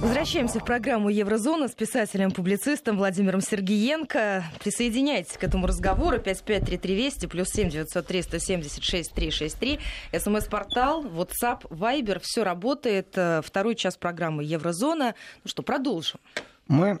Возвращаемся в программу «Еврозона» с писателем-публицистом Владимиром Сергеенко. Присоединяйтесь к этому разговору. 553320 плюс 7 903 176 363. СМС-портал, WhatsApp, Viber. Все работает. Второй час программы «Еврозона». Ну что, продолжим. Мы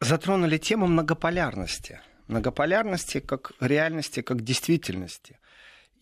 затронули тему многополярности. Многополярности как реальности, как действительности.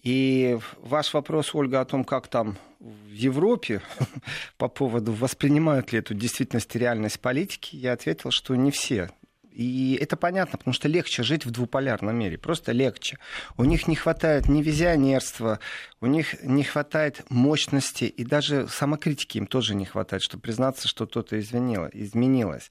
И ваш вопрос, Ольга, о том, как там в Европе по поводу, воспринимают ли эту действительность и реальность политики, я ответил, что не все. И это понятно, потому что легче жить в двуполярном мире, просто легче. У них не хватает ни визионерства, у них не хватает мощности, и даже самокритики им тоже не хватает, чтобы признаться, что что-то изменилось.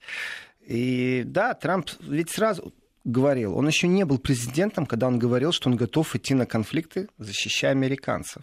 И да, Трамп ведь сразу говорил, он еще не был президентом, когда он говорил, что он готов идти на конфликты, защищая американцев.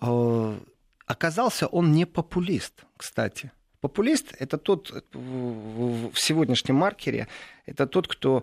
Э, оказался он не популист, кстати. Популист это тот в сегодняшнем маркере, это тот, кто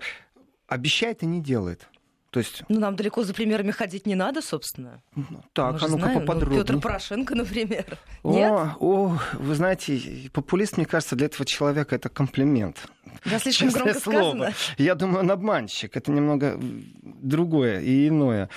обещает и не делает. То есть... Ну, нам далеко за примерами ходить не надо, собственно. Ну, так, а ну-ка ну, поподробнее. Ну, Петр Порошенко, например. О, Нет? о, вы знаете, популист, мне кажется, для этого человека это комплимент. Да, слишком Честное громко слово. сказано. Я думаю, он обманщик. Это немного другое и иное.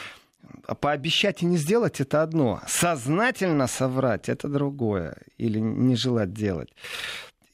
А пообещать и не сделать это одно. Сознательно соврать это другое. Или не желать делать.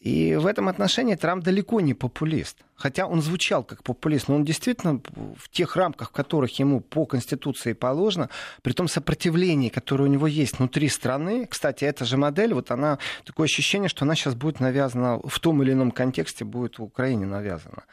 И в этом отношении Трамп далеко не популист. Хотя он звучал как популист, но он действительно в тех рамках, в которых ему по Конституции положено, при том сопротивлении, которое у него есть внутри страны, кстати, эта же модель, вот она, такое ощущение, что она сейчас будет навязана, в том или ином контексте будет в Украине навязана.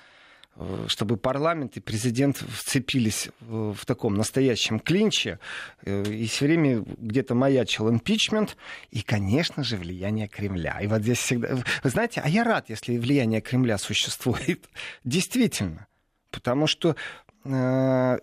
Э, чтобы парламент и президент вцепились в таком настоящем клинче, э, и все время где-то маячил импичмент, и, конечно же, влияние Кремля. И вот здесь всегда... Вы знаете, а я рад, если влияние Кремля существует. Действительно. Потому что э,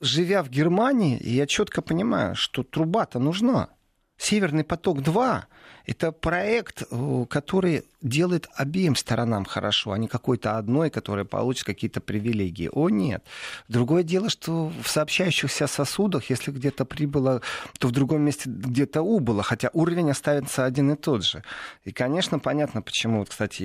живя в Германии, я четко понимаю, что труба-то нужна. Северный поток-2 это проект, э, который делает обеим сторонам хорошо, а не какой-то одной, которая получит какие-то привилегии. О, нет. Другое дело, что в сообщающихся сосудах, если где-то прибыло, то в другом месте где-то убыло, хотя уровень останется один и тот же. И, конечно, понятно, почему, вот, кстати,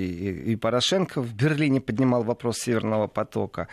и Порошенко в Берлине поднимал вопрос Северного потока.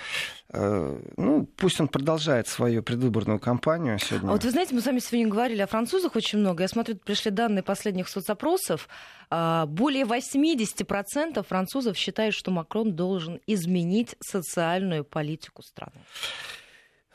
Э, ну, пусть он продолжает свою предвыборную кампанию сегодня. А вот вы знаете, мы с вами сегодня говорили о французах очень много. Я смотрю, пришли данные последних соцопросов. А, более 80% французов считают, что Макрон должен изменить социальную политику страны.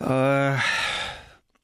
Э,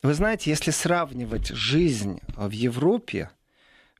вы знаете, если сравнивать жизнь в Европе,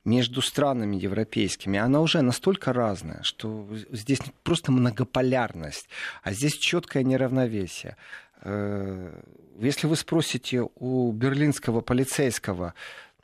между странами европейскими, она уже настолько разная, что здесь просто многополярность, а здесь четкое неравновесие. Э, если вы спросите у берлинского полицейского,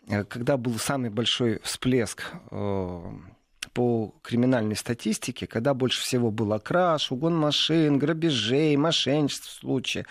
э, когда был самый большой всплеск э, по криминальной статистике, когда больше всего было краж, угон машин, грабежей, мошенничеств в случае,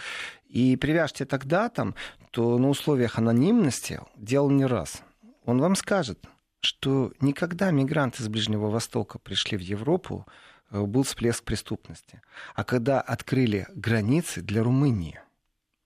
и привяжьте тогда там, то на условиях анонимности делал не раз. Он вам скажет, что никогда мигранты с Ближнего Востока пришли в Европу, э, был всплеск преступности. А когда открыли границы для Румынии,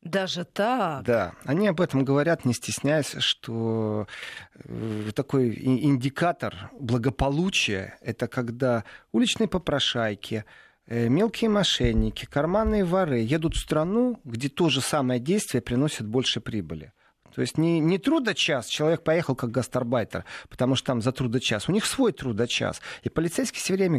даже так? Да, они об этом говорят, не стесняясь, что э, такой индикатор благополучия — это когда уличные попрошайки, э, мелкие мошенники, карманные воры едут в страну, где то же самое действие приносит больше прибыли. То есть не, не трудочас, человек поехал как гастарбайтер, потому что там за трудочас. У них свой трудочас. И полицейские все время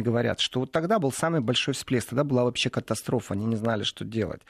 говорят, что вот тогда был самый большой всплеск, тогда была вообще катастрофа, они не знали, что делать.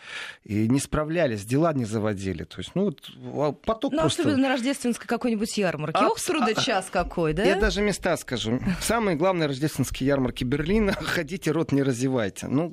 И не справлялись, дела не заводили. То есть, ну, вот поток ну, просто... особенно на рождественской какой-нибудь ярмарке. А, Ох, трудочас а, какой, да? Я даже места скажу. Самые главные рождественские ярмарки Берлина. Ходите, рот не разевайте. Ну,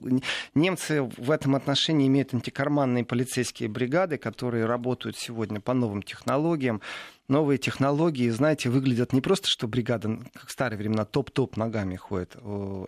немцы в этом отношении имеют антикарманные полицейские бригады, которые работают сегодня по новым технологиям. Новые технологии, знаете, выглядят не просто, что бригада, как в старые времена, топ-топ ногами ходит.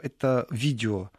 Это видео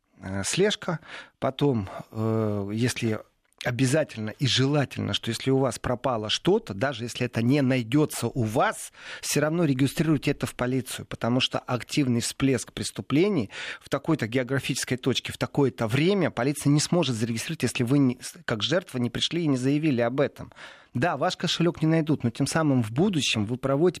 э, слежка. Потом, э, если обязательно и желательно, что если у вас пропало что-то, даже если это не найдется у вас, все равно регистрируйте это в полицию, потому что активный всплеск преступлений в такой-то географической точке, в такое-то время полиция не сможет зарегистрировать, если вы как жертва не пришли и не заявили об этом. Да, ваш кошелек не найдут, но тем самым в будущем вы проводите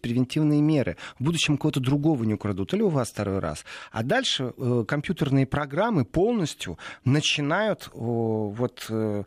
превентивные меры. В будущем кого-то другого не украдут, или у вас второй раз. А дальше э, компьютерные программы полностью начинают э, вот... Э,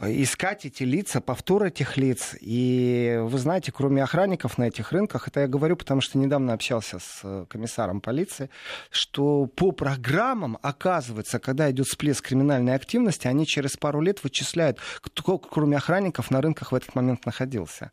искать эти лица, повтор этих лиц. И вы знаете, кроме охранников на этих рынках, это я говорю, потому что недавно общался с э, комиссаром полиции, что по программам, оказывается, когда идет всплеск криминальной активности, они через пару лет вычисляют, кто, кроме охранников, на рынках в этот момент находился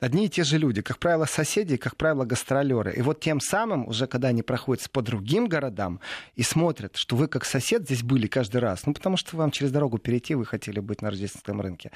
одни и те же люди, как правило, соседи, как правило, гастролеры. И вот тем самым, уже когда они проходят по другим городам и смотрят, что вы как сосед здесь были каждый раз, ну, потому что вам через дорогу перейти, вы хотели быть на рождественском рынке.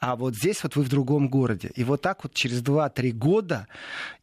А вот здесь вот вы в другом городе. И вот так вот через 2-3 года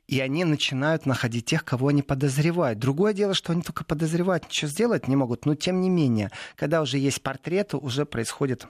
и они начинают находить тех, кого они подозревают. Другое дело, что они только подозревать, ничего сделать не могут, но тем не менее, когда уже есть портреты, уже происходит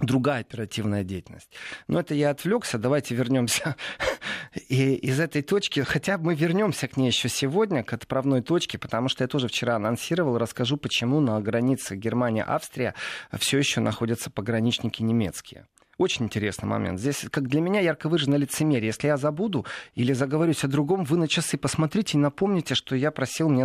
другая оперативная деятельность. Но это я отвлекся, давайте вернемся и из этой точки, хотя мы вернемся к ней еще сегодня, к отправной точке, потому что я тоже вчера анонсировал, расскажу, почему на границе Германия-Австрия все еще находятся пограничники немецкие. Очень интересный момент. Здесь, как для меня, ярко выражено лицемерие. Если я забуду или заговорюсь о другом, вы на часы посмотрите и напомните, что я просил мне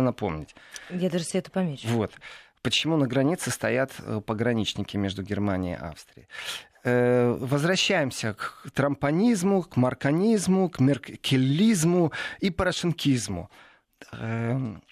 напомнить. Я даже себе это помечу. Вот почему на границе стоят э, пограничники между Германией и Австрией. Э, возвращаемся к трампонизму, к марканизму, к меркелизму и порошенкизму. Эм,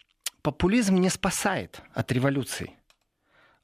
популизм не спасает от революций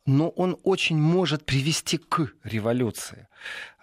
но он очень может привести к революции.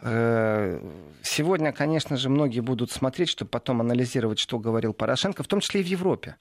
Э, сегодня, конечно же, многие будут смотреть, чтобы потом анализировать, что говорил Порошенко, в том числе и в Европе.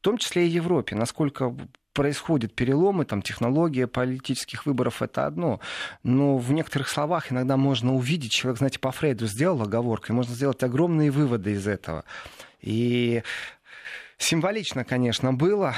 В том числе и Европе. Насколько происходят переломы, там, технология политических выборов — это одно. Но в некоторых словах иногда можно увидеть, человек, знаете, по Фрейду сделал оговорку, можно сделать огромные выводы из этого. И символично, конечно, было,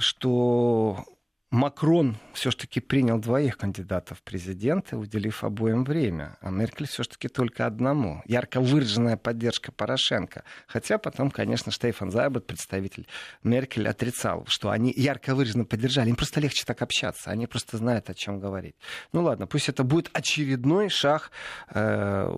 что Макрон все-таки принял двоих кандидатов в президенты, уделив обоим время, а Меркель все-таки только одному. Ярко выраженная поддержка Порошенко. Хотя потом, конечно, Штефан Зайбет, представитель Меркель, отрицал, что они ярко выраженно поддержали. Им просто легче так общаться, они просто знают, о чем говорить. Ну ладно, пусть это будет очередной шаг э,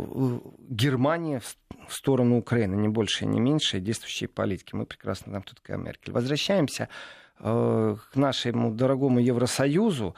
Германии в сторону Украины, не больше и не меньше, действующей политики. Мы прекрасно кто такая Меркель. Возвращаемся к нашему дорогому Евросоюзу,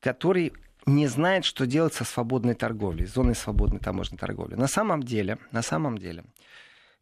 который не знает, что делать со свободной торговлей, зоной свободной таможенной торговли. На самом деле, на самом деле,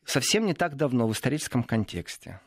совсем не так давно в историческом контексте,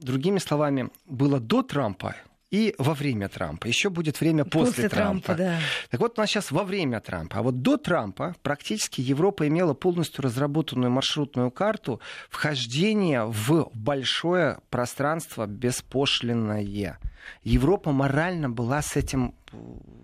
другими словами, было до Трампа и во время Трампа. Еще будет время после, после Трампа. Трампа да. Так вот, у нас сейчас во время Трампа. А вот до Трампа практически Европа имела полностью разработанную маршрутную карту вхождения в большое пространство беспошлинное. Европа морально была с этим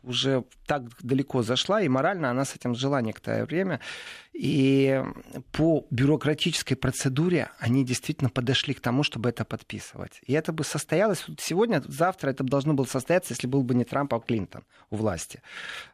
уже так далеко зашла, и морально она с этим жила некоторое время. И по бюрократической процедуре они действительно подошли к тому, чтобы это подписывать. И это бы состоялось сегодня, завтра это должно было состояться, если был бы не Трамп, а Клинтон у власти.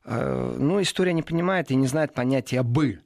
Э, ну, история не понимает и не знает понятия «бы».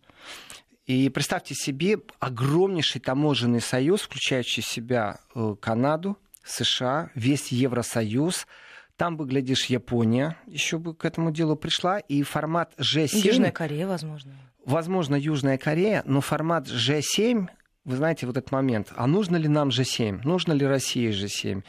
И представьте себе огромнейший таможенный союз, включающий в себя э, Канаду, США, весь Евросоюз, там бы, глядишь, Япония еще бы к этому делу пришла, и формат G7... Южная Корея, возможно. Возможно, Южная Корея, но формат G7, вы знаете, вот этот момент, а нужно ли нам G7, нужно ли России G7?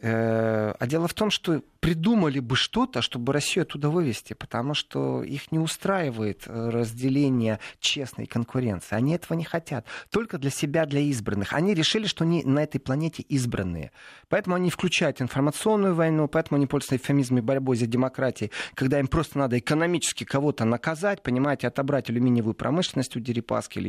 Э, а дело в том, что придумали бы что-то, чтобы Россию оттуда вывести, потому что их не устраивает э, разделение честной конкуренции. Они этого не хотят. Только для себя, для избранных. Они решили, что они на этой планете избранные. Поэтому они включают информационную войну, поэтому они пользуются эвфемизмами борьбой за демократию, когда им просто надо экономически кого-то наказать, понимаете, отобрать алюминиевую промышленность у Дерипаски или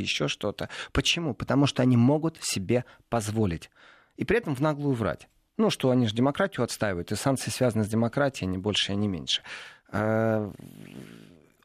еще что-то. Почему? Потому что они могут себе позволить. И при этом в наглую врать. Ну, что они же демократию отстаивают, и санкции связаны с демократией, не больше не меньше. Э,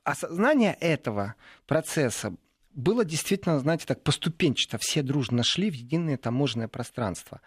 осознание этого процесса было действительно, знаете, так поступенчато. Все дружно шли в единое таможенное пространство.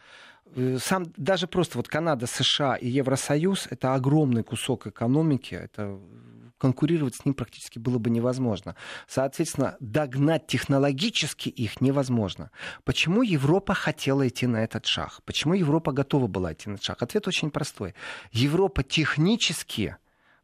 Э, сам, даже просто вот Канада, США и Евросоюз — это огромный кусок экономики, это конкурировать с ним практически было бы невозможно. Соответственно, догнать технологически их невозможно. Почему Европа хотела идти на этот шаг? Почему Европа готова была идти на этот шаг? Ответ очень простой. Европа технически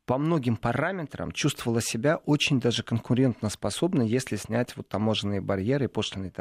по многим параметрам чувствовала себя очень даже конкурентно способной, если снять вот таможенные барьеры и пошлиные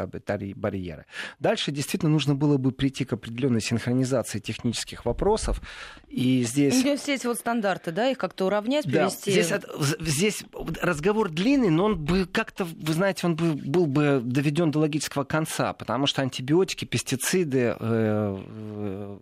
барьеры. Дальше действительно нужно было бы прийти к определенной синхронизации технических вопросов. И здесь... Ну, все эти вот стандарты, да, их как-то уравнять, привести... Да, здесь, здесь разговор длинный, но он бы как-то, вы знаете, он бы, был бы доведен до логического конца, потому что антибиотики, пестициды, э, э,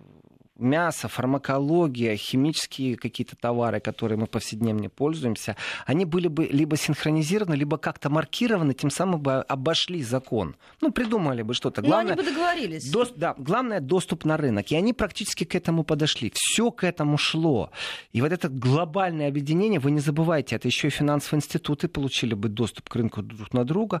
мясо, фармакология, химические какие-то товары, которые мы повседневно пользуемся, они были бы либо синхронизированы, либо как-то маркированы, тем самым бы обошли закон. Ну, придумали бы что-то. Главное, ну, они бы договорились. До, да, главное доступ на рынок. И они практически к этому подошли. Все к этому шло. И вот это глобальное объединение, вы не забывайте, это еще и финансовые институты получили бы доступ к рынку друг на друга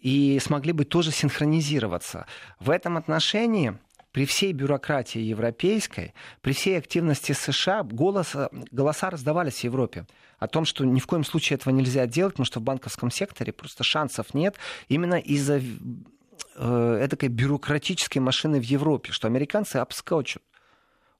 и смогли бы тоже синхронизироваться. В этом отношении при всей бюрократии европейской, при всей активности США голос, голоса раздавались в Европе о том, что ни в коем случае этого нельзя делать, потому что в банковском секторе просто шансов нет именно из-за э, этой бюрократической машины в Европе, что американцы обскочат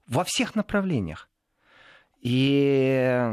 во всех направлениях. И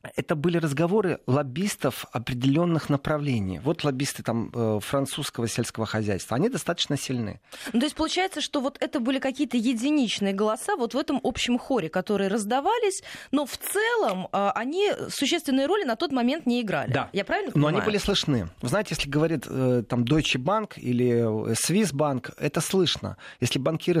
это были разговоры лоббистов определенных направлений. Вот лоббисты там э, французского сельского хозяйства, они достаточно сильны. Ну, то есть получается, что вот это были какие-то единичные голоса вот в этом общем хоре, которые раздавались, но в целом э, они существенной роли на тот момент не играли. Да. Я правильно понимаю? Но они были слышны. Вы знаете, если говорит э, там Deutsche Bank или Swiss Bank, это слышно. Если банкиры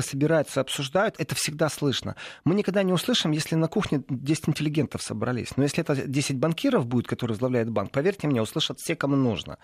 собираются, обсуждают, это всегда слышно. Мы никогда не услышим, если на кухне 10 интеллигентов собрались. Но если это 10 банкиров будет, которые возглавляют банк, поверьте мне, услышат все, кому нужно.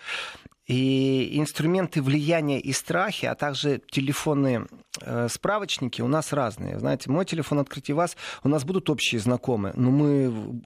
И инструменты влияния и страхи, а также телефонные э, справочники у нас разные. Знаете, мой телефон открытие вас, у нас будут общие знакомые. Но мы...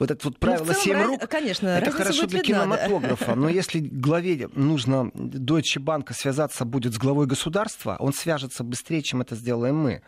Вот это вот ну, правило ну, 7 раз... рук, конечно, это хорошо для видна, кинематографа. Да. Но если главе нужно Deutsche Bank связаться будет с главой государства, он свяжется быстрее, чем это сделаем мы.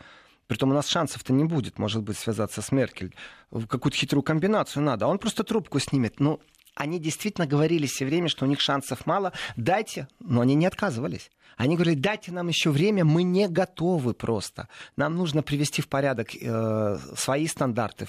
Притом у нас шансов-то не будет, может быть, связаться с Меркель. Какую-то хитрую комбинацию надо. А он просто трубку снимет. Ну, они действительно говорили все время, что у них шансов мало. Дайте, но они не отказывались. Они говорили, дайте нам еще время, мы не готовы просто. Нам нужно привести в порядок э, свои стандарты.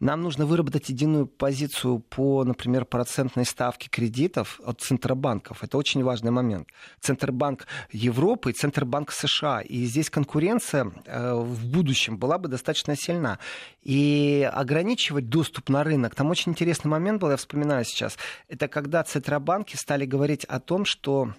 Нам нужно выработать единую позицию по, например, процентной ставке кредитов от центробанков. Это очень важный момент. Центробанк Европы и Центробанк США. И здесь конкуренция э, в будущем была бы достаточно сильна. И ограничивать доступ на рынок. Там очень интересный момент был, я вспоминаю сейчас. Это когда центробанки стали говорить о том, что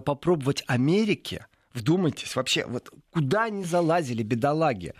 попробовать Америке, вдумайтесь, вообще, вот куда они залазили, бедолаги.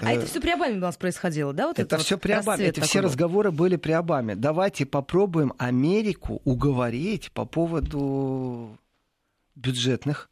А это э, все при Обаме у нас происходило, да? Вот это, это все вот при Обаме. Это все был. разговоры были при Обаме. Давайте попробуем Америку уговорить по поводу бюджетных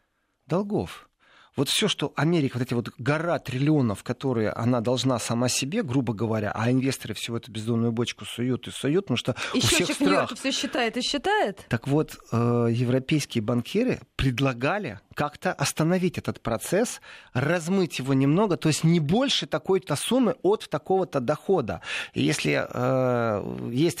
долгов вот все, что Америка, вот эти вот гора триллионов, которые она должна сама себе, грубо говоря, а инвесторы всю эту бездонную бочку суют и суют, потому что и у всех страх. все считает и считает. Так вот, э, европейские банкиры предлагали как-то остановить этот процесс, размыть его немного, то есть не больше такой-то суммы от такого-то дохода. И если э, есть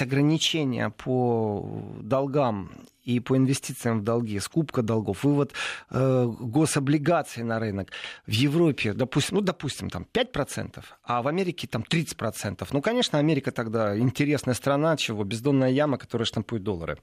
ограничения по долгам и по инвестициям в долги, скупка долгов, вывод э, гособлигаций на рынок. В Европе, допустим, ну, допустим, там 5%, а в Америке там 30%. Ну, конечно, Америка тогда интересная страна, чего, бездонная яма, которая штампует доллары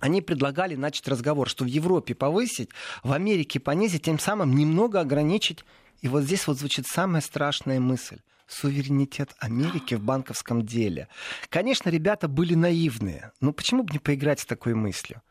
они предлагали начать разговор, что в Европе повысить, в Америке понизить, тем самым немного ограничить. И вот здесь вот звучит самая страшная мысль суверенитет Америки в банковском деле. Конечно, ребята были наивные. Но почему бы не поиграть с такой мыслью?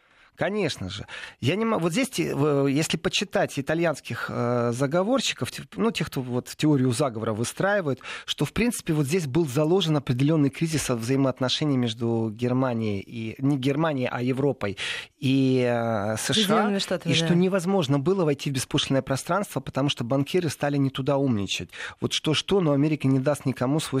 Конечно же. Я не могу... Вот здесь, если почитать итальянских э, заговорщиков, ну, тех, кто вот теорию заговора выстраивает, что, в принципе, вот здесь был заложен определенный кризис взаимоотношений между Германией и... Не Германией, а Европой и э, США. И да. что невозможно было войти в беспошлинное пространство, потому что банкиры стали не туда умничать. Вот что-что, но Америка не даст никому свой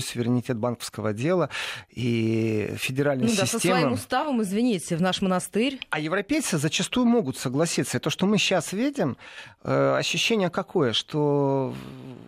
суверенитет банковского дела и федеральной ну, системы. Да, со своим уставом, извините, в наш монастырь. А Европе европейцы зачастую могут согласиться. И то, что мы сейчас видим, э, ощущение какое, что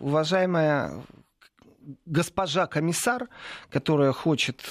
уважаемая госпожа комиссар, которая хочет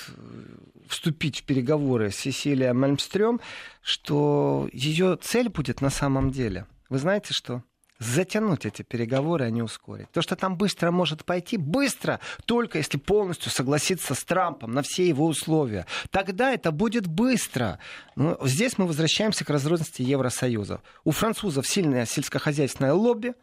вступить в переговоры с Сесилией Мальмстрём, что ее цель будет на самом деле. Вы знаете что? Затянуть эти переговоры, а не ускорить. То, что там быстро может пойти, быстро, только если полностью согласиться с Трампом на все его условия. Тогда это будет быстро. Но здесь мы возвращаемся к разрозненности Евросоюза. У французов сильное сельскохозяйственное лобби.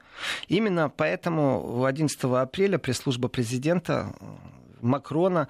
Именно поэтому 11 апреля пресс-служба президента Макрона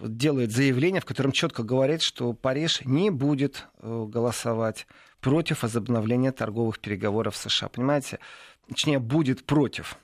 делает заявление, в котором четко говорит, что Париж не будет э, голосовать против возобновления торговых переговоров с США. Понимаете? Точнее, будет против.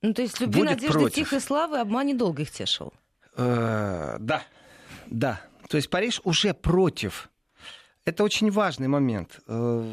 Ну, то есть любви, будет надежды, против. тихой славы, обман недолго их тешил. Э, да, да. То есть Париж уже против. Это очень важный момент. Э,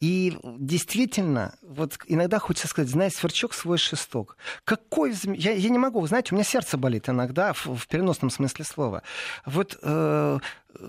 и действительно, вот иногда хочется сказать, знаешь, сверчок свой шесток. Какой... Я, я не могу, знаете, у меня сердце болит иногда, в, в переносном смысле слова. Вот э,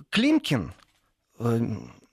Климкин, э,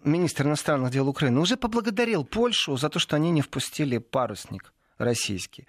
министр иностранных дел Украины, уже поблагодарил Польшу за то, что они не впустили парусник российский.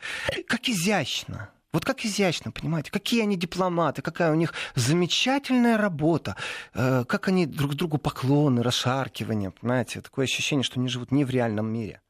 Как изящно. Вот как изящно, понимаете, какие они дипломаты, какая у них замечательная работа, э, как они друг другу поклоны, расшаркивания, понимаете, такое ощущение, что они живут не в реальном мире.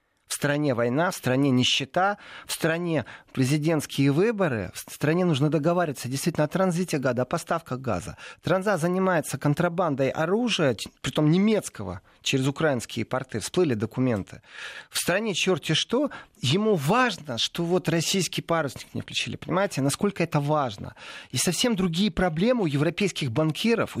В стране война, в стране нищета, в стране президентские выборы, в стране нужно договариваться действительно о транзите газа, о поставках газа. Транза занимается контрабандой оружия, притом немецкого, через украинские порты. Всплыли документы. В стране черти что, ему важно, что вот российский парусник не включили. Понимаете, насколько это важно. И совсем другие проблемы у европейских банкиров, у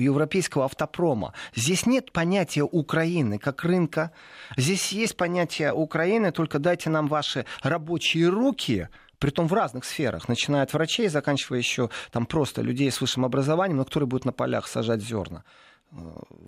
европейского автопрома. Здесь нет понятия Украины как рынка. Здесь есть понятие Украины Украины, только дайте нам ваши рабочие руки, притом в разных сферах, начиная от врачей, заканчивая еще там просто людей с высшим образованием, но которые будут на полях сажать зерна.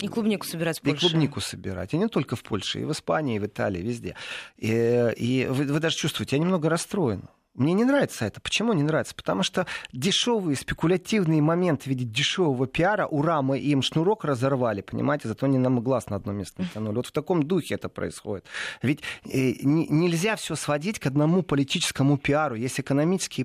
И клубнику собирать в Польше. И клубнику собирать. И не только в Польше, и в Испании, и в Италии, везде. И, и вы, вы даже чувствуете, я немного расстроен. Мне не нравится это. Почему не нравится? Потому что дешевые спекулятивные моменты в виде дешевого пиара, ура, мы им шнурок разорвали, понимаете, зато они нам глаз на одно место натянули. Вот в таком духе это происходит. Ведь э, не, нельзя все сводить к одному политическому пиару. Есть экономические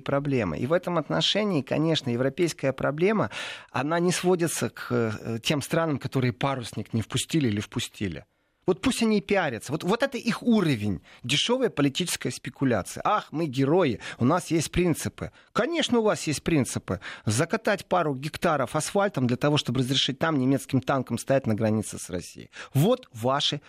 проблемы. И в этом отношении, конечно, европейская проблема, она не сводится к э, тем странам, которые парусник не впустили или впустили. Вот пусть они и пиарятся. Вот, вот это их уровень. Дешевая политическая спекуляция. Ах, мы герои, у нас есть принципы. Конечно, у вас есть принципы. Закатать пару гектаров асфальтом для того, чтобы разрешить там немецким танкам стоять на границе с Россией. Вот ваши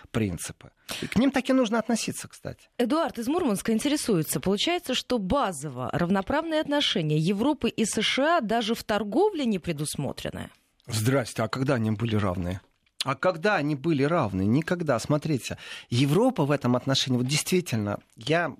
принципы. И к ним так и нужно относиться, кстати. Эдуард из Мурманска интересуется. Получается, что базово равноправные отношения Европы и США даже в торговле не предусмотрены? Здрасте, а когда они были равные? А когда они были равны? Никогда. Смотрите, Европа в этом отношении, вот действительно, я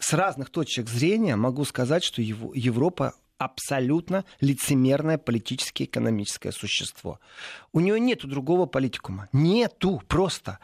с разных точек зрения могу сказать, что Европа абсолютно лицемерное политическое экономическое существо. У нее нету другого политикума. Нету просто.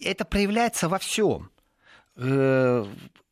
Это проявляется во всем. Э,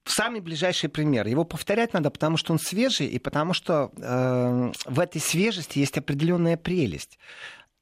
самый ближайший пример. Его повторять надо, потому что он свежий, и потому что э, в этой свежести есть определенная прелесть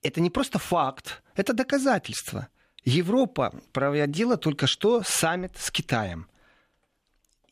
это не просто факт, это доказательство. Европа проводила только что саммит с Китаем.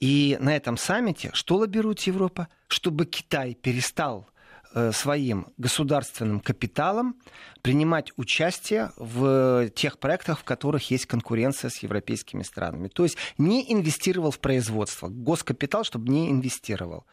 И на этом саммите что лоббирует Европа? Чтобы Китай перестал э, своим государственным капиталом принимать участие в тех проектах, в которых есть конкуренция с европейскими странами. То есть не инвестировал в производство. Госкапитал, чтобы не инвестировал.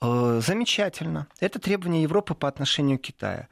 Э, замечательно. Это требование Европы по отношению к Китаю.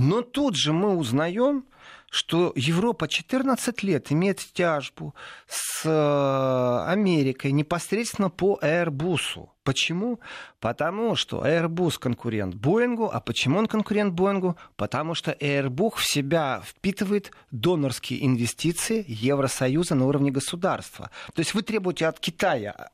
Но тут же мы узнаем, что Европа 14 лет имеет тяжбу с э, Америкой непосредственно по Airbus. Почему? Потому что Airbus конкурент Боингу. А почему он конкурент Боингу? Потому что Airbus в себя впитывает донорские инвестиции Евросоюза на уровне государства. То есть вы требуете от Китая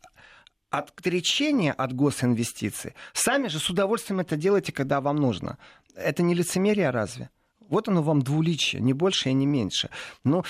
отречения от госинвестиций. Сами же с удовольствием это делаете, когда вам нужно. Это не лицемерие разве? Вот оно вам двуличие, не больше и не меньше. Но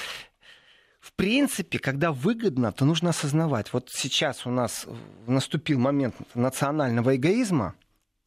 в принципе, когда выгодно, то нужно осознавать. Вот сейчас у нас наступил момент национального эгоизма,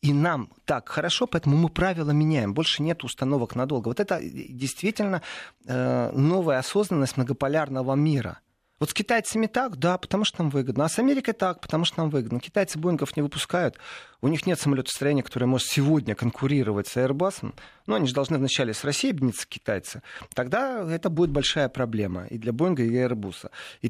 и нам так хорошо, поэтому мы правила меняем. Больше нет установок надолго. Вот это действительно э, новая осознанность многополярного мира – Вот с китайцами так, да, потому что нам выгодно. А с Америкой так, потому что нам выгодно. Китайцы Боингов не выпускают. У них нет самолетостроения, которое может сегодня конкурировать с Airbus. Но они же должны вначале с Россией объединиться, китайцы. Тогда это будет большая проблема и для Боинга, и для Airbus. И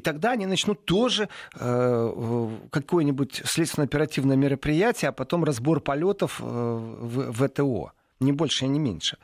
тогда они начнут тоже э, какое-нибудь следственно-оперативное мероприятие, а потом разбор полетов э, в ВТО. Не больше и не меньше.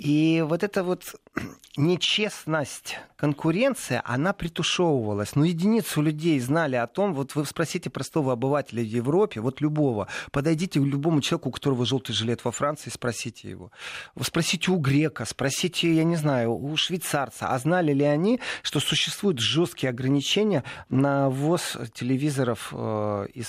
И вот эта вот нечестность, конкуренция, она притушевывалась. Но единицу людей знали о том, вот вы спросите простого обывателя в Европе, вот любого, подойдите к любому человеку, у которого желтый жилет во Франции, спросите его. Спросите у грека, спросите, я не знаю, у швейцарца, а знали ли они, что существуют жесткие ограничения на ввоз телевизоров э, из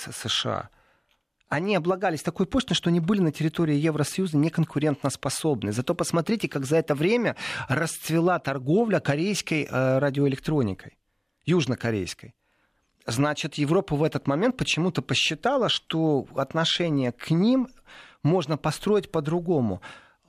США? Они облагались такой почтой, что они были на территории Евросоюза неконкурентоспособны. Зато посмотрите, как за это время расцвела торговля корейской э, радиоэлектроникой, южнокорейской. Значит, Европа в этот момент почему-то посчитала, что отношение к ним можно построить по-другому.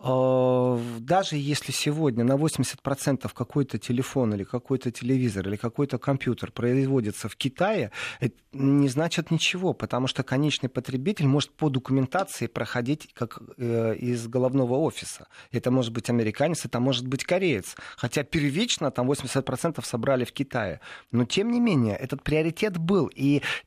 А, даже если сегодня на 80% какой-то телефон или какой-то телевизор или какой-то компьютер производится в Китае, это не значит ничего, потому что конечный потребитель может по документации проходить как э, из головного офиса. Это может быть американец, это может быть кореец. Хотя первично там 80% собрали в Китае. Но тем не менее, этот приоритет был. И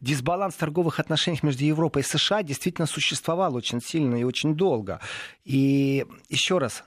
дисбаланс торговых отношениях между Европой и США действительно существовал очень сильно и очень долго. И еще раз,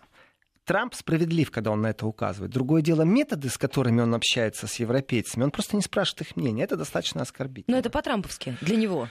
Трамп справедлив, когда он на это указывает. Другое дело, методы, с которыми он общается с европейцами, он просто не спрашивает их мнения. Это достаточно оскорбительно. Но это по-трамповски для него.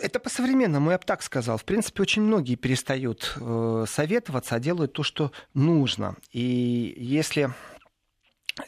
Это по-современному, я бы так сказал. В принципе, очень многие перестают э, советоваться, а делают то, что нужно. И если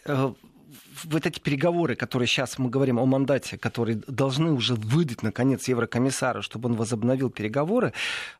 э, вот эти переговоры, которые сейчас мы говорим о мандате, которые должны уже выдать, наконец, еврокомиссара, чтобы он возобновил переговоры,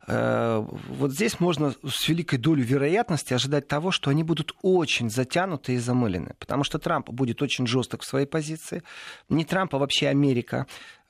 э, вот здесь можно с великой долей вероятности ожидать того, что они будут очень затянуты и замылены. Потому что Трамп будет очень жесток в своей позиции. Не Трамп, а вообще Америка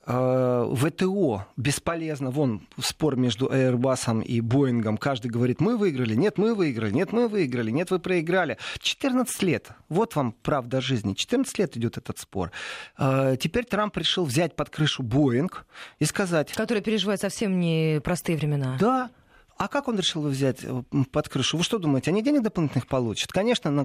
ВТО бесполезно. Вон спор между Airbus и Боингом. Каждый говорит, мы выиграли, нет, мы выиграли, нет, мы выиграли, нет, вы проиграли. 14 лет. Вот вам правда жизни. 14 лет идет этот спор. Э, теперь Трамп решил взять под крышу Боинг и сказать... Который переживает совсем не простые времена. Да, а как он решил взять э, под крышу? Вы что думаете, они денег дополнительных получат? Конечно, на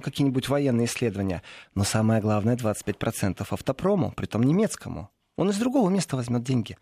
какие-нибудь военные исследования. Но самое главное, 25% автопрому, притом немецкому. Он из другого места возьмет деньги,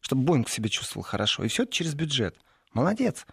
чтобы Боинг себя чувствовал хорошо. И все это через бюджет. Молодец.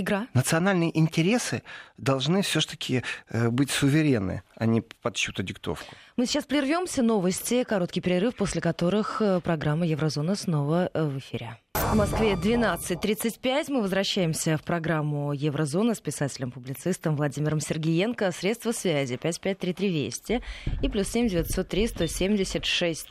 Игра. Национальные интересы должны все-таки э, быть суверенны, а не под чью-то диктовку. Мы сейчас прервемся. Новости, короткий перерыв, после которых э, программа Еврозона снова э, в эфире. В Москве 12.35. Мы возвращаемся в программу Еврозона с писателем-публицистом Владимиром Сергеенко. Средства связи 553320 и плюс 7 903 176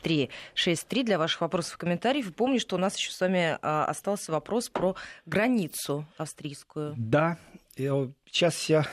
363 для ваших вопросов и комментариев. И помню, что у нас еще с вами а, остался вопрос про границу австрийскую. Да, сейчас я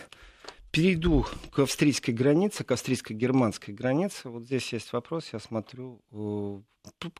перейду к австрийской границе, к австрийско-германской границе. Вот здесь есть вопрос, я смотрю. Э,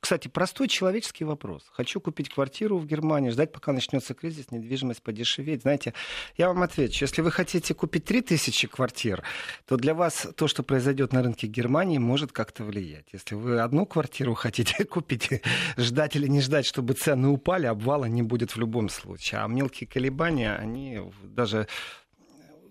кстати, простой человеческий вопрос. Хочу купить квартиру в Германии, ждать, пока начнется кризис, недвижимость подешеветь. Знаете, я вам отвечу, если вы хотите купить 3000 квартир, то для вас то, что произойдет на рынке Германии, может как-то влиять. Если вы одну квартиру хотите купить, ждать или не ждать, чтобы цены упали, обвала не будет в любом случае. А мелкие колебания, они даже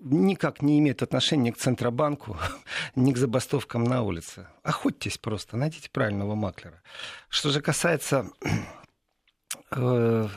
никак не имеет отношения к Центробанку, ни к забастовкам на улице. Охотьтесь просто, найдите правильного маклера. Что же касается э,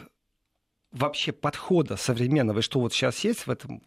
вообще подхода современного, и что вот сейчас есть в этом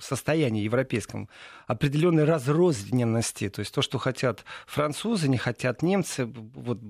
состоянии европейском, определенной разрозненности, то есть то, что хотят французы, не хотят немцы, вот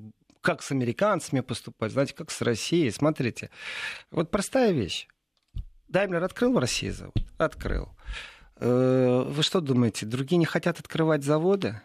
как с американцами поступать, знаете, как с Россией. Смотрите, вот простая вещь. Даймлер открыл в России завод? Открыл. Э, вы что думаете, другие не хотят открывать заводы?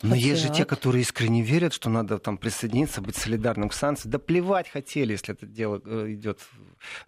Но Хотят. есть же те, которые искренне верят, что надо там присоединиться, быть солидарным к санкциям. Да плевать хотели, если это дело э, идет,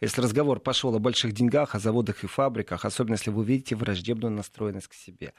если разговор пошел о больших деньгах, о заводах и фабриках, особенно если вы видите враждебную настроенность к себе.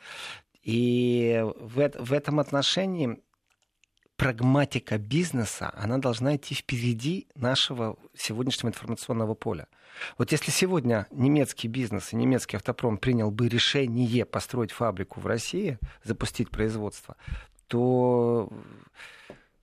И в, в этом отношении прагматика бизнеса, она должна идти впереди нашего сегодняшнего информационного поля. Вот если сегодня немецкий бизнес и немецкий автопром принял бы решение построить фабрику в России, запустить производство, то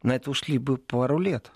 на это ушли бы пару лет.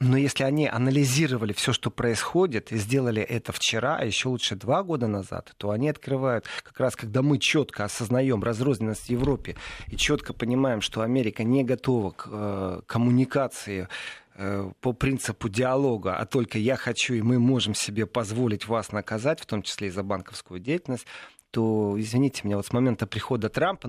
Но если они анализировали все, что происходит, и сделали это вчера, а еще лучше два года назад, то они открывают, как раз когда мы четко осознаем разрозненность в Европе и четко понимаем, что Америка не готова к э, коммуникации э, по принципу диалога, а только я хочу, и мы можем себе позволить вас наказать, в том числе и за банковскую деятельность, то, извините меня, вот с момента прихода Трампа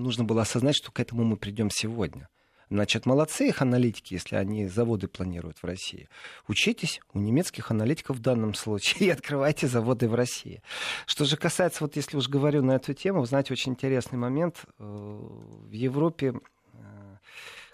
нужно было осознать, что к этому мы придем сегодня. Значит, молодцы их аналитики, если они заводы планируют в России. Учитесь у немецких аналитиков в данном случае и открывайте заводы в России. Что же касается, вот если уж говорю на эту тему, вы знаете, очень интересный момент. Э, в Европе э,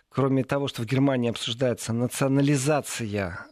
кроме того, что в Германии обсуждается национализация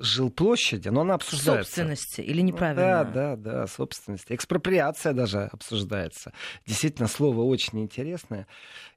жилплощади, но она обсуждается. Собственности или неправильно? Да, да, да, собственности. Экспроприация даже обсуждается. Действительно, слово очень интересное,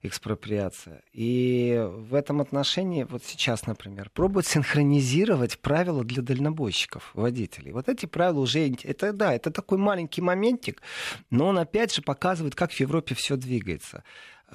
экспроприация. И в этом отношении, вот сейчас, например, пробуют синхронизировать правила для дальнобойщиков, водителей. Вот эти правила уже, это да, это такой маленький моментик, но он опять же показывает, как в Европе все двигается.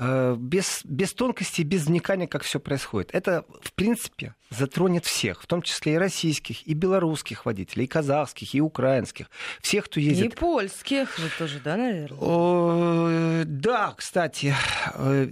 Э, без, без тонкости, без вникания, как все происходит. Это, в принципе, затронет всех, в том числе и российских, и белорусских водителей, и казахских, и украинских, всех, кто ездит. И польских же тоже, да, наверное? О, да, кстати, э,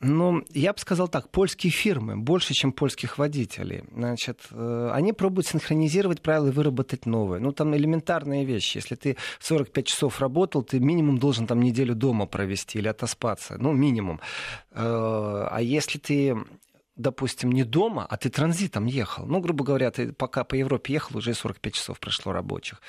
ну, я бы сказал так, польские фирмы больше, чем польских водителей. Значит, э, они пробуют синхронизировать правила и выработать новые. Ну, там элементарные вещи. Если ты 45 часов работал, ты минимум должен там неделю дома провести или отоспаться. Ну, минимум. Э, а если ты допустим, не дома, а ты транзитом ехал. Ну, грубо говоря, ты пока по Европе ехал, уже 45 часов прошло рабочих.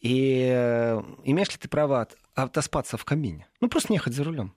И э, имеешь ли ты право отоспаться в камине? Ну, просто не ехать за рулем.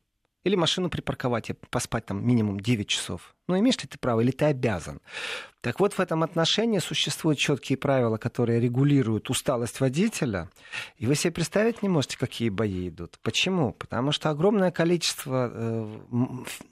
Или машину припарковать и поспать там минимум 9 часов. Ну, имеешь ли ты право, или ты обязан? Так вот, в этом отношении существуют четкие правила, которые регулируют усталость водителя. И вы себе представить не можете, какие бои идут. Почему? Потому что огромное количество э,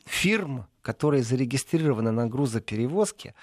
фирм, которые зарегистрированы на грузоперевозке,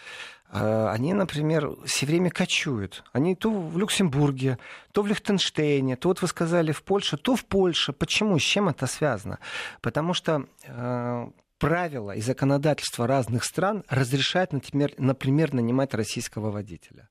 э, они, например, все время кочуют. Они то в Люксембурге, то в Лихтенштейне, то вот вы сказали в Польше, то в Польше. Почему? С чем это связано? Потому что э, правила и законодательство разных стран разрешают, например, например, нанимать российского водителя.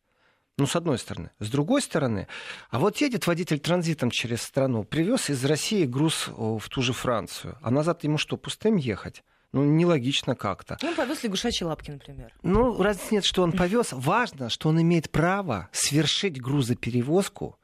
Ну, с одной стороны. С другой стороны, а вот едет водитель транзитом через страну, привез из России груз в ту же Францию, а назад ему что, пустым ехать? Ну, нелогично как-то. Ну, он повез лягушачьи лапки, например. Ну, разницы нет, что он повез. Важно, что он имеет право свершить грузоперевозку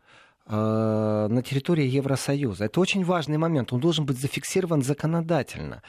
на территории Евросоюза. Это очень важный момент. Он должен быть зафиксирован законодательно.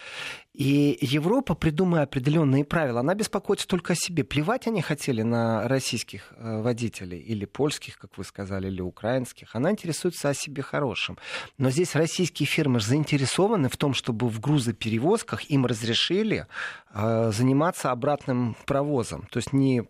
И Европа, придумывая определенные правила, она беспокоится только о себе. Плевать они хотели на российских э, водителей, или польских, как вы сказали, или украинских. Она интересуется о себе хорошем. Но здесь российские фирмы заинтересованы в том, чтобы в грузоперевозках им разрешили э, заниматься обратным провозом. То есть не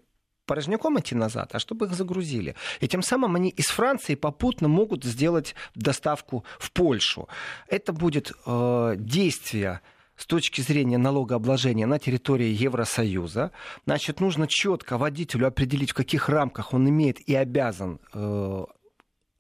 порожняком идти назад, а чтобы их загрузили. И тем самым они из Франции попутно могут сделать доставку в Польшу. Это будет э, действие с точки зрения налогообложения на территории Евросоюза. Значит, нужно четко водителю определить, в каких рамках он имеет и обязан э,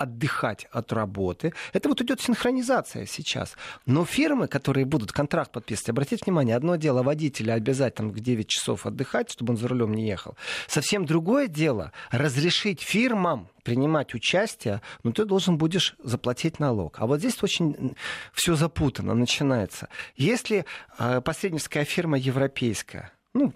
отдыхать от работы. Это вот идет синхронизация сейчас. Но фирмы, которые будут контракт подписывать, обратите внимание, одно дело водителя обязать там в 9 часов отдыхать, чтобы он за рулем не ехал. Совсем другое дело разрешить фирмам принимать участие, но ты должен будешь заплатить налог. А вот здесь очень все запутано начинается. Если э, посредническая фирма европейская, ну,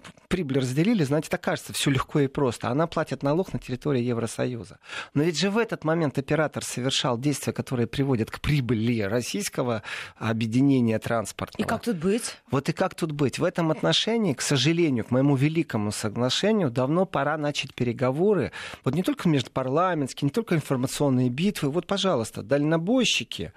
прибыль разделили, знаете, так кажется, все легко и просто. Она платит налог на территории Евросоюза. Но ведь же в этот момент оператор совершал действия, которые приводят к прибыли российского объединения транспортного. И как тут быть? Вот и как тут быть? В этом отношении, к сожалению, к моему великому соглашению, давно пора начать переговоры. Вот не только между парламентскими, не только информационные битвы. Вот, пожалуйста, дальнобойщики,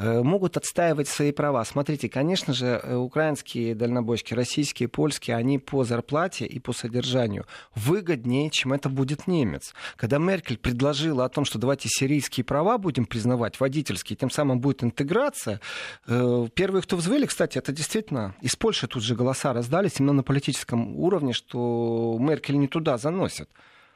могут отстаивать свои права. Смотрите, конечно же, э, украинские дальнобойщики, российские, польские, они по зарплате и по содержанию выгоднее, чем это будет немец. Когда Меркель предложила о том, что давайте сирийские права будем признавать, водительские, тем самым будет интеграция, э, первые, кто взвыли, кстати, это действительно из Польши тут же голоса раздались именно на политическом уровне, что Меркель не туда заносит.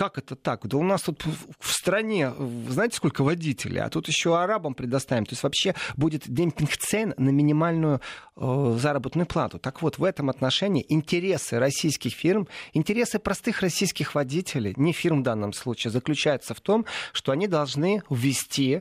Как это так? Да у нас тут в стране, знаете, сколько водителей, а тут еще арабам предоставим. То есть вообще будет демпинг цен на минимальную э, заработную плату. Так вот, в этом отношении интересы российских фирм, интересы простых российских водителей, не фирм в данном случае, заключаются в том, что они должны ввести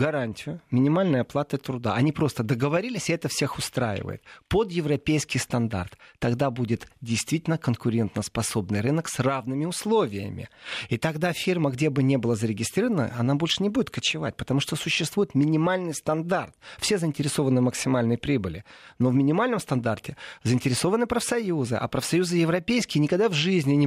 гарантию минимальной оплаты труда. Они просто договорились, и это всех устраивает. Под европейский стандарт. Тогда будет действительно конкурентоспособный рынок с равными условиями. И тогда фирма, где бы не была зарегистрирована, она больше не будет кочевать, потому что существует минимальный стандарт. Все заинтересованы в максимальной прибыли. Но в минимальном стандарте заинтересованы профсоюзы, а профсоюзы европейские никогда в жизни не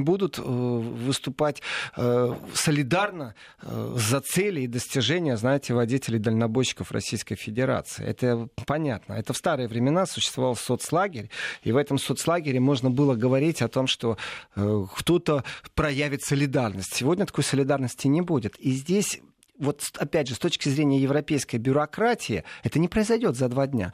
будут э, выступать э, солидарно э, за цели и достижения, знаете, водителей представителей дальнобойщиков Российской Федерации. Это понятно. Это в старые времена существовал соцлагерь, и в этом соцлагере можно было говорить о том, что э, кто-то проявит солидарность. Сегодня такой солидарности не будет. И здесь вот опять же, с точки зрения европейской бюрократии, это не произойдет за два дня.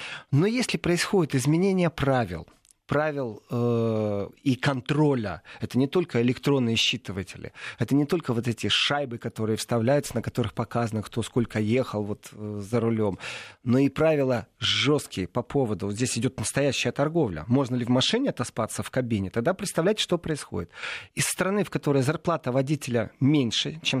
Но если происходит изменение правил, правил э, и контроля. Это не только электронные считыватели, это не только вот эти шайбы, которые вставляются, на которых показано, кто сколько ехал вот э, за рулем, но и правила жесткие по поводу, вот здесь идет настоящая торговля. Можно ли в машине отоспаться в кабине? Тогда представляете, что происходит. Из страны, в которой зарплата водителя меньше, чем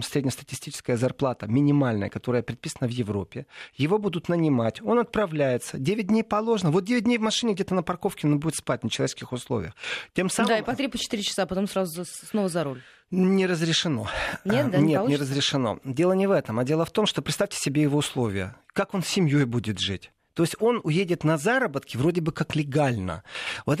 среднестатистическая зарплата, минимальная, которая предписана в Европе, его будут нанимать, он отправляется, 9 дней положено, вот 9 дней в машине где-то на парковке он будет спать в нечеловеческих условиях. Тем самым... Да, и по 3-4 часа, потом сразу снова за руль. Не разрешено. Нет, да, не Нет, не разрешено. Дело не в этом, а дело в том, что представьте себе его условия. Как он с семьей будет жить? То есть он уедет на заработки вроде бы как легально. Вот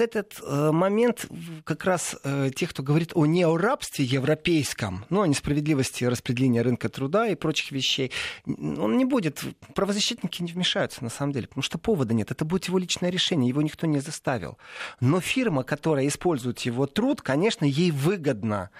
этот э, момент как раз э, тех, кто говорит о неорабстве европейском, ну, о несправедливости распределения рынка труда и прочих вещей, он не будет, правозащитники не вмешаются на самом деле, потому что повода нет. Это будет его личное решение, его никто не заставил. Но фирма, которая использует его труд, конечно, ей выгодно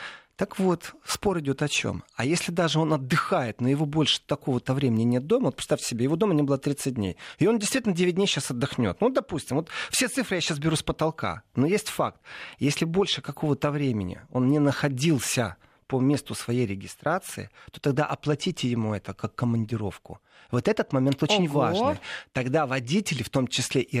так вот, спор идет о чем? А если даже он отдыхает, но его больше такого-то времени нет дома, вот представьте себе, его дома не было 30 дней, и он действительно 9 дней сейчас отдохнет. Ну, допустим, вот все цифры я сейчас беру с потолка, но есть факт. Если больше какого-то времени он не находился по месту своей регистрации, то тогда оплатите ему это как командировку. Вот этот момент очень Ого. важный. Тогда водители, в том числе и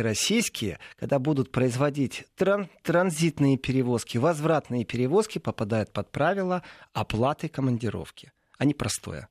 российские, когда будут производить тран- транзитные перевозки, возвратные перевозки, попадают под правила оплаты командировки, а не простое.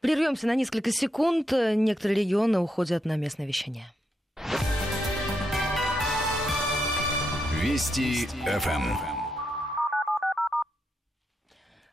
Прервемся на несколько секунд. Некоторые регионы уходят на местное вещание. Вести ФМ.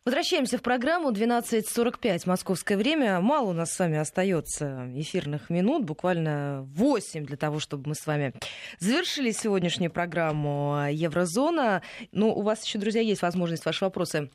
Возвращаемся в программу 12.45 московское время. Мало у нас с вами остается эфирных минут, буквально 8 для того, чтобы мы с вами завершили сегодняшнюю программу Еврозона. Ну, у вас еще, друзья, есть возможность ваши вопросы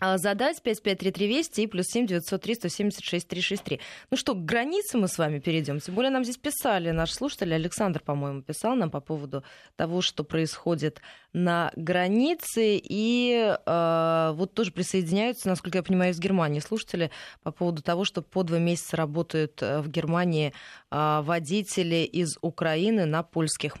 задать 5533 Вести и плюс 7 903 176 363. Ну что, к границе мы с вами перейдем. Тем более нам здесь писали наши слушатели. Александр, по-моему, писал нам по поводу того, что происходит на границе. И э, вот тоже присоединяются, насколько я понимаю, из Германии слушатели по поводу того, что по два месяца работают э, в Германии водители из Украины на польских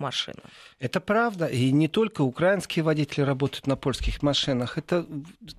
машинах. Это правда. И не только украинские водители работают на польских машинах. Это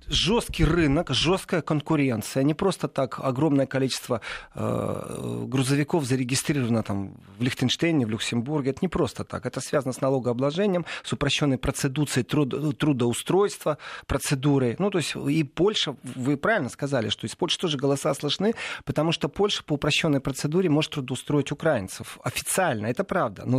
жесткий рынок, жесткая конкуренция. Не просто так огромное количество э, грузовиков зарегистрировано там в Лихтенштейне, в Люксембурге. Это не просто так. Это связано с налогообложением, с упрощенной процедурой процедурой труд, трудоустройства, процедурой. Ну, то есть и Польша, вы правильно сказали, что из Польши тоже голоса слышны, потому что Польша по упрощенной процедуре может трудоустроить украинцев. Официально, это правда. Но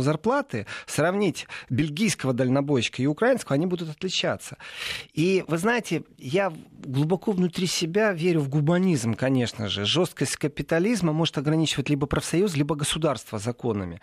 зарплаты сравнить бельгийского дальнобойщика и украинского, они будут отличаться. И вы знаете, я глубоко внутри себя верю в гуманизм, конечно же. Жесткость капитализма может ограничивать либо профсоюз, либо государство законами.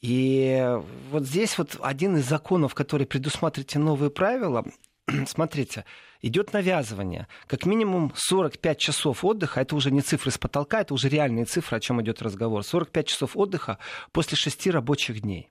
И вот здесь вот один из законов, который предусматривает эти новые правила, смотрите, идет навязывание. Как минимум 45 часов отдыха, это уже не цифры с потолка, это уже реальные цифры, о чем идет разговор. 45 часов отдыха после 6 рабочих дней.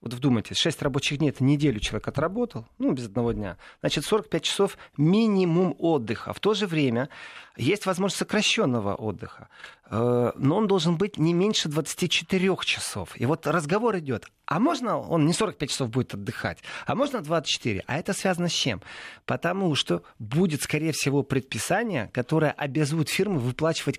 Вот вдумайтесь, 6 рабочих дней, это неделю человек отработал, ну, без одного дня. Значит, 45 часов минимум отдыха. В то же время Есть возможность сокращенного отдыха, э, но он должен быть не меньше 24 часов. И вот разговор идет, а можно он не 45 часов будет отдыхать, а можно 24. А это связано с чем? Потому что будет, скорее всего, предписание, которое обязует фирмы выплачивать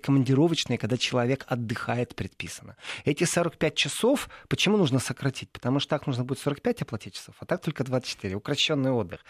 командировочные, когда человек отдыхает предписано. Эти 45 часов, почему нужно сократить? Потому что так нужно будет 45 оплатить часов, а так только 24. Укращенный отдых.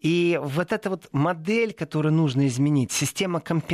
И вот эта вот модель, которую нужно изменить, система компенсации,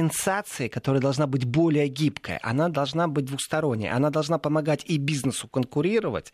которая должна быть более гибкая, она должна быть двухсторонней. Она должна помогать и бизнесу конкурировать,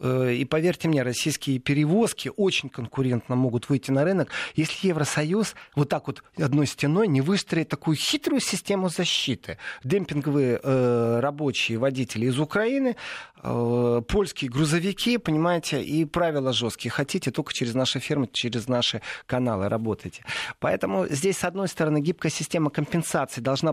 и поверьте мне, российские перевозки очень конкурентно могут выйти на рынок, если Евросоюз вот так вот одной стеной не выстроит такую хитрую систему защиты. Демпинговые э, рабочие водители из Украины, э, польские грузовики, понимаете, и правила жесткие. Хотите, только через наши фирмы, через наши каналы работайте. Поэтому здесь, с одной стороны, гибкая система компенсации должна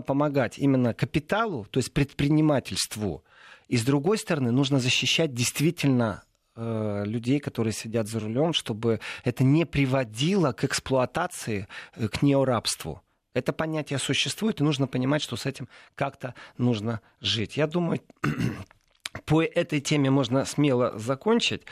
помогать именно капиталу, то есть предпринимательству, и с другой стороны, нужно защищать действительно э, людей, которые сидят за рулем, чтобы это не приводило к эксплуатации, э, к неорабству. Это понятие существует, и нужно понимать, что с этим как-то нужно жить. Я думаю, по этой теме можно смело закончить.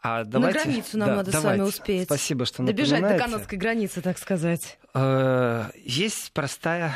А давайте... На границу нам да, надо давайте. с вами успеть. Спасибо, что Добежать до канадской границы, так сказать. Э, есть простая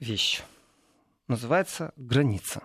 вещь. Называется граница.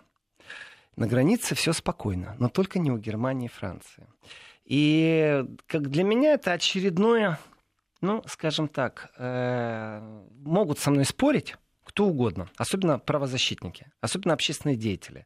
На границе все спокойно, но только не у Германии и Франции. И как для меня это очередное, ну, скажем так, э, могут со мной спорить кто угодно, особенно правозащитники, особенно общественные деятели.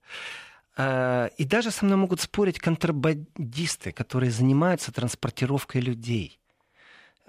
Э, и даже со мной могут спорить контрабандисты, которые занимаются транспортировкой людей.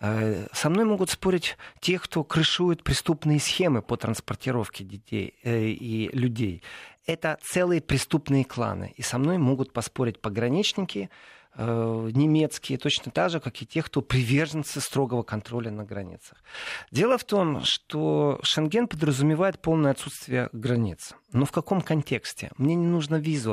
Э, со мной могут спорить те, кто крышует преступные схемы по транспортировке детей э, и людей это целые преступные кланы. И со мной могут поспорить пограничники э, немецкие, точно так же, как и те, кто приверженцы строгого контроля на границах. Дело в том, что Шенген подразумевает полное отсутствие границ. Но в каком контексте? Мне не нужно визу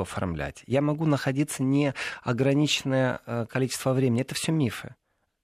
оформлять. Я могу находиться неограниченное э, количество времени. Это все мифы.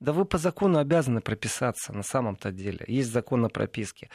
Да вы по закону обязаны прописаться на самом-то деле. Есть закон о прописке,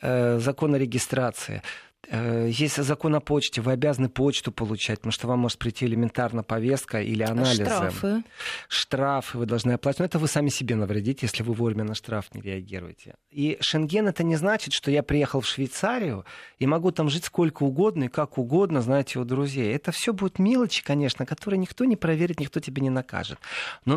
э, закон о регистрации. Э, есть закон о почте, вы обязаны почту получать, потому что вам может прийти элементарно повестка или анализы. Штрафы. Штрафы вы должны оплатить. Но это вы сами себе навредите, если вы вовремя на штраф не реагируете. И Шенген это не значит, что я приехал в Швейцарию и могу там жить сколько угодно и как угодно, знаете, у друзей. Это все будут мелочи, конечно, которые никто не проверит, никто тебе не накажет. Но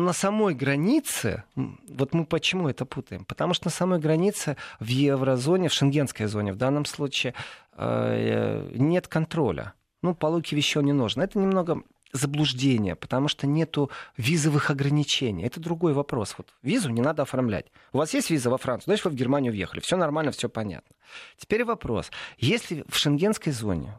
на самой границе, вот мы почему это путаем? Потому что на самой границе в еврозоне, в шенгенской зоне в данном случае, нет контроля. Ну, по логике вещей не нужно. Это немного заблуждение, потому что нету визовых ограничений. Это другой вопрос. Вот визу не надо оформлять. У вас есть виза во Францию, значит, вы в Германию въехали. Все нормально, все понятно. Теперь вопрос. Если в шенгенской зоне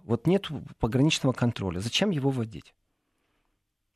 вот нет пограничного контроля, зачем его вводить?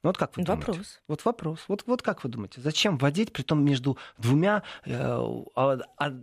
Ну, вот как вы вопрос. думаете? Вот вопрос. Вот, вот как вы думаете, зачем вводить, при том между двумя э, а, а,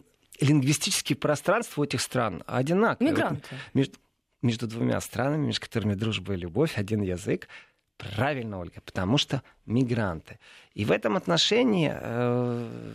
лингвистические пространства у этих стран одинаковые. Мигранты. Между, между двумя странами, между которыми дружба и любовь, один язык. Правильно, Ольга, потому что мигранты. И в этом отношении э,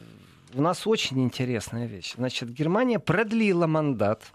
у нас очень интересная вещь. Значит, Германия продлила мандат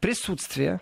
присутствия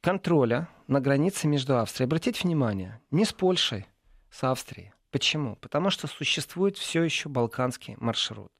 контроля на границе между Австрией. Обратите внимание, не с Польшей, с Австрией. Почему? Потому что существует все еще балканский маршрут.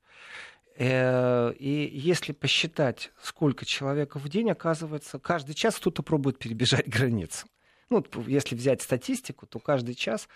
Э, и если посчитать, сколько человек в день, оказывается, каждый час кто-то пробует перебежать границу. Ну, если взять статистику, то каждый час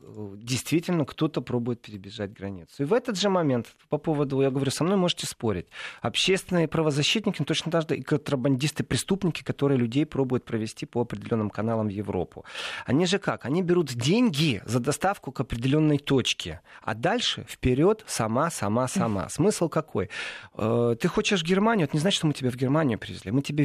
э, действительно кто-то пробует перебежать границу. И в этот же момент, по поводу, я говорю, со мной можете спорить, общественные правозащитники, точно так же и контрабандисты, преступники, которые людей пробуют провести по определенным каналам в Европу. Они же как? Они берут деньги за доставку к определенной точке, а дальше вперед сама, сама, сама. Смысл какой? Э, ты хочешь Германию, это не значит, что мы тебя в Германию привезли. Мы тебя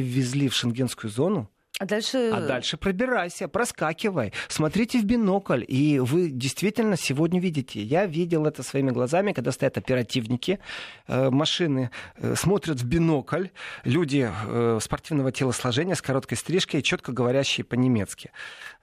ввезли в шенгенскую зону, а дальше... А дальше пробирайся, проскакивай, смотрите в бинокль. И вы действительно сегодня видите. Я видел это своими глазами, когда стоят оперативники, э, машины э, смотрят в бинокль, люди э, спортивного телосложения с короткой стрижкой, четко говорящие по-немецки.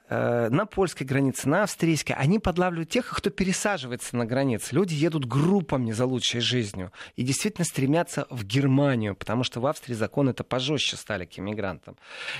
Э, на польской границе, на австрийской, они подлавливают тех, кто пересаживается на границе. Люди едут группами за лучшей жизнью и действительно стремятся в Германию, потому что в Австрии законы это пожестче стали к иммигрантам.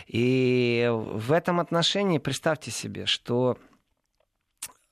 И в этом отношении представьте себе, что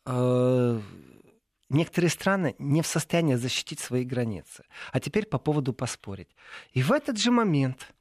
э, некоторые страны не в состоянии защитить свои границы. А теперь по поводу поспорить. И в этот же момент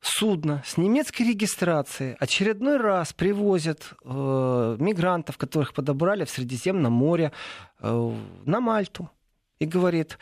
судно с немецкой регистрацией очередной раз привозят э, мигрантов, которых подобрали в Средиземном море, э, на Мальту. И говорит,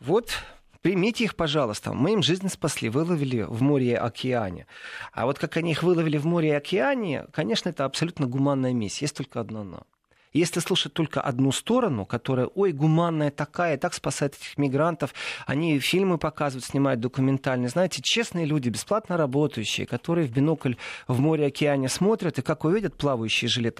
вот примите их, пожалуйста. Мы им жизнь спасли, выловили в море и океане. А вот как они их выловили в море и океане, конечно, это абсолютно гуманная миссия. Есть только одно но. Если слушать только одну сторону, которая, ой, гуманная такая, так спасает этих мигрантов, они фильмы показывают, снимают документальные. Знаете, честные люди, бесплатно работающие, которые в бинокль в море, океане смотрят, и как увидят плавающий жилет,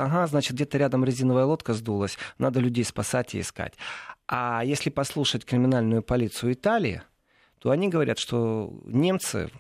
ага, значит, где-то рядом резиновая лодка сдулась, надо людей спасать и искать. А если послушать криминальную полицию Италии, то они говорят, что немцы,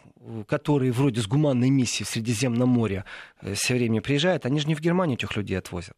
которые вроде с гуманной миссией в Средиземном море э, все время приезжают, они же не в Германию этих людей отвозят.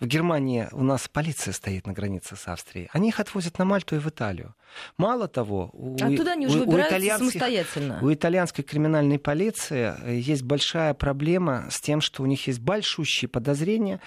В Германии у нас полиция стоит на границе с Австрией. Они их отвозят на Мальту и в Италию. Мало того, у, Оттуда они уже у, у самостоятельно. У итальянской криминальной полиции э, есть большая проблема с тем, что у них есть большущие подозрения,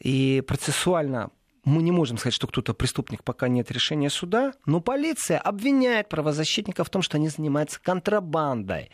и процессуально мы не можем сказать, что кто-то преступник, пока нет решения суда, но полиция обвиняет правозащитников в том, что они занимаются контрабандой.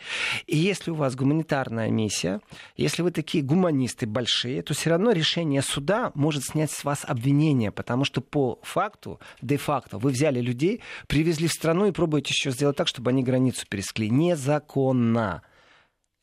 И если у вас гуманитарная миссия, если вы такие гуманисты большие, то все равно решение суда может снять с вас обвинение, потому что по факту, де-факто, вы взяли людей, привезли в страну и пробуете еще сделать так, чтобы они границу пересекли. Незаконно.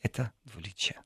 Это двуличие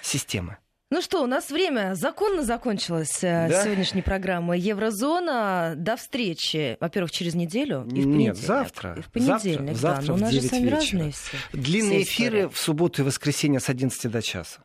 системы. Ну что, у нас время законно закончилось э, да? сегодняшней программы Еврозона. До встречи, во-первых, через неделю и в понедельник. Нет, завтра. И в понедельник, завтра, завтра да. Но у нас же сами вечера. разные все. Длинные эфиры в субботу и воскресенье с 11 до часа.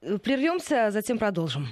Прервемся, затем продолжим.